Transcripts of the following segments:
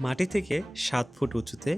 মাটি থেকে সাত ফুট উঁচুতে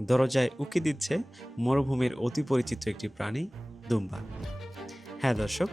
দরজায় উকি দিচ্ছে মরুভূমির অতি পরিচিত একটি প্রাণী, দুম্বা। হ্যাঁ দর্শক,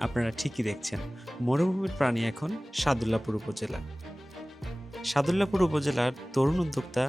আপনারা ঠিকই দেখছেন, মরুভূমির প্রাণী এখন সাদুল্লাপুর উপজেলা সাদুল্লাপুর উপজেলার তরুণ উদ্যোক্তা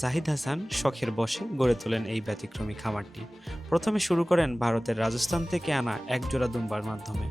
জাহিদ হাসান শখের বসে গড়ে তোলেন এই ব্যতিক্রমী খামারটি। প্রথমে শুরু করেন ভারতের রাজস্থান থেকে আনা একজোড়া দুম্বার মাধ্যমে।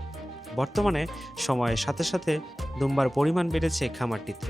বর্তমানে সময়ের সাথে সাথে দুম্বার পরিমাণ বেড়েছে খামারটিতে।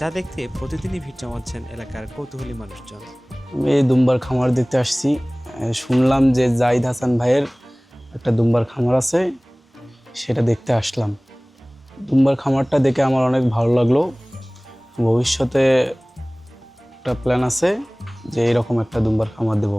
যা দেখতে প্রতিদিনই ভিড় জমাচ্ছেন এলাকার কৌতূহলী মানুষজন। আমি এই দুম্বার খামার দেখতে আসছি। শুনলাম যে জাহিদ হাসান ভাইয়ের একটা দুম্বার খামার আছে সেটা দেখতে আসলাম। দুম্বার খামারটা দেখে আমার অনেক ভালো লাগল। ভবিষ্যতে একটা প্ল্যান আছে যে এরকম একটা দুম্বার খামার দেবো।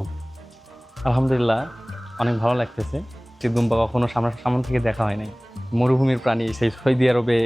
আলহামদুলিল্লাহ অনেক ভালো লাগতেছে। যে দুম্বা কখনো সামনে সামনে থেকে দেখা হয় নাই। মরুভূমির প্রাণী সেই সৌদি আরবে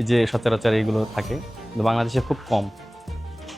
যে সচরাচর এগুলো থাকে কিন্তু বাংলাদেশে খুব কম।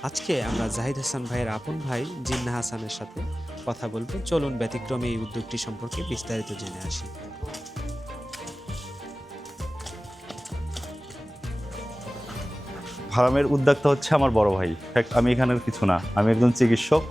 আজকে আমরা জাহিদ হাসান ভাইয়ের আপন ভাই জিন্না হাসানের সাথে কথা বলব। চলুন ব্যতিক্রমী এই উদ্যোগটি সম্পর্কে বিস্তারিত জেনে আসি। ফার্মের উদ্যোক্তা হচ্ছে আমার বড় ভাই। ফ্যাক্ট আমি এখানের কিছু না। আমি একজন চিকিৎসক।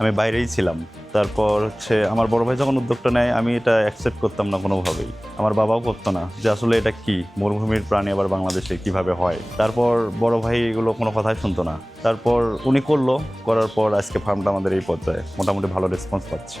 আমি বাইরেই ছিলাম। তারপর হচ্ছে আমার বড় ভাই যখন উদ্যোগটা নেয়, আমি এটা অ্যাকসেপ্ট করতাম না কোনোভাবেই। আমার বাবাও করতো না যে আসলে এটা কি? মরুভূমির প্রাণী আবার বাংলাদেশে কীভাবে হয়? তারপর বড় ভাই এগুলো কোনো কথাই শুনতো না। তারপর উনি করল, করার পর আজকে ফার্মটা আমাদের এই পর্যায়ে মোটামুটি ভালো রেসপন্স পাচ্ছে।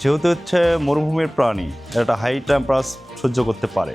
যেহেতু হচ্ছে মরুভূমির প্রাণী এটা হাই টেম্পারেচার সহ্য করতে পারে।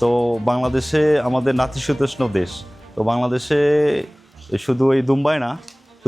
তো বাংলাদেশে আমাদের নাতিশীতোষ্ণ দেশ। তো বাংলাদেশে শুধু এই দুম্বাই না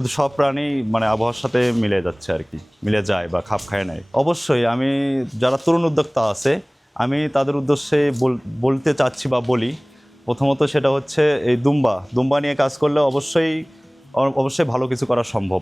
শুধু সব প্রাণী মানে আবহাওয়ার সাথে মিলে যাচ্ছে আর কি, মিলে যায় বা খাপ খায় নেয় অবশ্যই আমি, যারা তরুণ উদ্যোক্তা আছে, আমি তাদের উদ্দেশ্যে বল- বলতে চাচ্ছি বা বলি, প্রথমত সেটা হচ্ছে এই দুম্বা। দুম্বা নিয়ে কাজ করলে অবশ্যই অবশ্যই ভালো কিছু করা সম্ভব।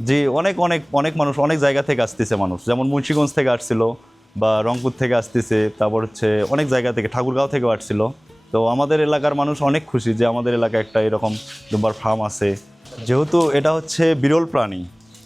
যে অনেক অনেক অনেক মানুষ, অনেক জায়গা থেকে আসতেছে মানুষ। যেমন মুন্সিগঞ্জ থেকে আসছিল বা রংপুর থেকে আসতেছে, তারপর হচ্ছে অনেক জায়গা থেকে ঠাকুরগাঁও থেকেও আসছিল। তো আমাদের এলাকার মানুষ অনেক খুশি যে আমাদের এলাকায় একটা এরকম দুম্বার ফার্ম আছে। যেহেতু এটা হচ্ছে বিরল প্রাণী,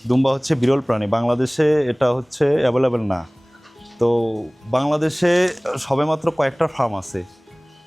দুম্বা হচ্ছে বিরল প্রাণী, বাংলাদেশে এটা হচ্ছে অ্যাভেলেবেল না। তো বাংলাদেশে সবেমাত্র কয়েকটা ফার্ম আছে,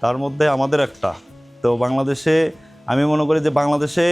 তার মধ্যে আমাদের একটা। তো বাংলাদেশে আমি মনে করি যে বাংলাদেশে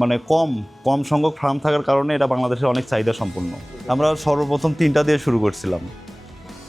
মানে কম কম সংখ্যক ফার্ম থাকার কারণে এটা বাংলাদেশে অনেক চাহিদা সম্পন্ন। আমরা সর্বপ্রথম তিনটা দিয়ে শুরু করছিলাম।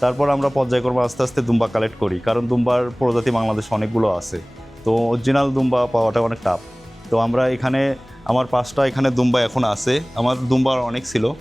তারপর আমরা পর্যায়ক্রমে আস্তে আস্তে দুম্বা কালেক্ট করি, কারণ দুম্বার প্রজাতি বাংলাদেশে অনেকগুলো আছে। তো অরিজিনাল দুম্বা পাওয়াটা অনেক টাফ তো আমরা এখানে আমার পাঁচটা এখানে দুম্বা এখন আছে। আমার দুম্বা অনেক ছিল।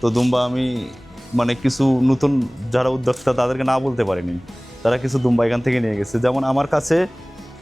তো দুম্বা আমি মানে কিছু নতুন যারা উদ্যোক্তা তাদেরকে না বলতে পারিনি। তারা কিছু দুম্বা এখান থেকে নিয়ে গেছে। যেমন আমার কাছে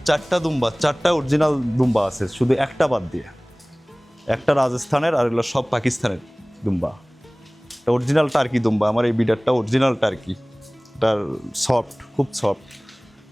চারটা দুম্বা, চারটা অরিজিনাল দুম্বা আছে। শুধু একটা বাদ দিয়ে। একটা রাজস্থানের আর এগুলো সব পাকিস্তানের দুম্বা। এটা অরিজিনাল টার্কি দুম্বা। আমার এই বিডারটা অরিজিনাল টার্কি এটার সফট খুব সফট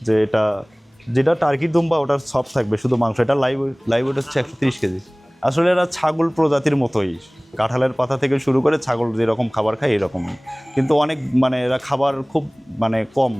যে এটা, যেটা টার্কি দুম্বা, ওটার সফট থাকবে। শুধু মাংস, এটা লাইভ লাইভ ওয়েট হচ্ছে একশো তিরিশ কেজি। আসলে এরা ছাগল প্রজাতির মতোই। কাঁঠালের পাতা থেকে শুরু করে ছাগল যেরকম খাবার খায় এরকমই কিন্তু অনেক মানে এরা খাবার খুব মানে কম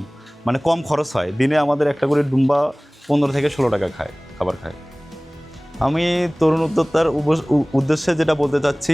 মানে কম খরচ হয়। দিনে আমাদের একটা করে ডুম্বা পনেরো থেকে ষোলো টাকা খায়, খাবার খায়। আমি তরুণ উদ্যোক্তার উদ্দেশ্যে যেটা বলতে চাচ্ছি,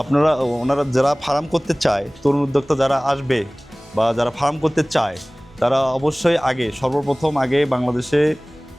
আপনারা, ওনারা যারা ফার্ম করতে চায়, তরুণ উদ্যোক্তা যারা আসবে বা যারা ফার্ম করতে চায়, তারা অবশ্যই আগে, সর্বপ্রথম আগে বাংলাদেশে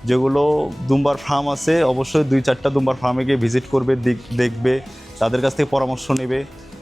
যেগুলো দুম্বার ফার্ম আছে, অবশ্যই দুই চারটা দুম্বার ফার্মে গিয়ে ভিজিট করবে দেখবে, তাদের কাছ থেকে পরামর্শ নেবে,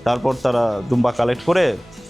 তারপর তারা দুম্বা কালেক্ট করে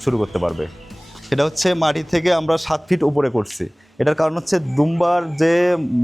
শুরু করতে পারবে। এটা হচ্ছে মাটি থেকে আমরা সাত ফিট উপরে করছি। এটার কারণ হচ্ছে দুম্বার যে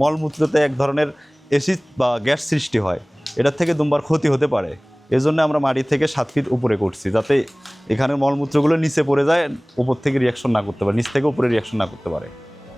মলমূত্রতে এক ধরনের এসিড বা গ্যাস সৃষ্টি হয়, এটার থেকে দুম্বার ক্ষতি হতে পারে। এজন্য আমরা মাটি থেকে সাত ফিট উপরে করছি, যাতে এখানে মলমূত্রগুলো নিচে পড়ে যায়, উপর থেকে রিয়াকশন না করতে পারে, নিচ থেকে উপরে রিয়াকশন না করতে পারে।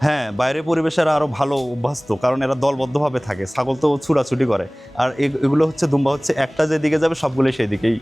হ্যাঁ বাইরের পরিবেশের আরও ভালো অভ্যস্ত, কারণ এরা দলবদ্ধভাবে থাকে, ছাগল তো ছুটাছুটি করে। আর এগুলো হচ্ছে, দুম্বা হচ্ছে, একটা যেদিকে যাবে সবগুলোই সেই দিকেই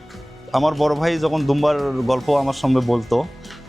আমার বড় ভাই যখন দুম্বার গল্প আমার সঙ্গে বলতো,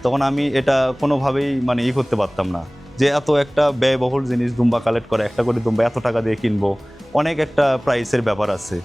তখন আমি এটা কোনোভাবেই মানে ই করতে পারতাম না। যে এত একটা ব্যয়বহুল জিনিস দুম্বা কালেক্ট করে, একটা করে দুম্বা এত টাকা দিয়ে কিনবো, অনেক একটা প্রাইসের ব্যাপার আছে।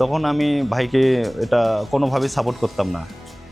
তখন আমি ভাইকে এটা কোনোভাবেই সাপোর্ট করতাম না।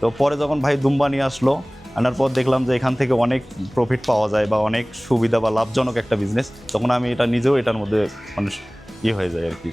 তো পরে যখন ভাই দুম্বা নিয়ে আসলো আনার পর দেখলাম যে এখান থেকে অনেক প্রফিট পাওয়া যায় বা অনেক সুবিধা বা লাভজনক একটা বিজনেস তখন আমি এটা নিজেও এটার মধ্যে মানুষ ইয়ে হয়ে যায় আর কি।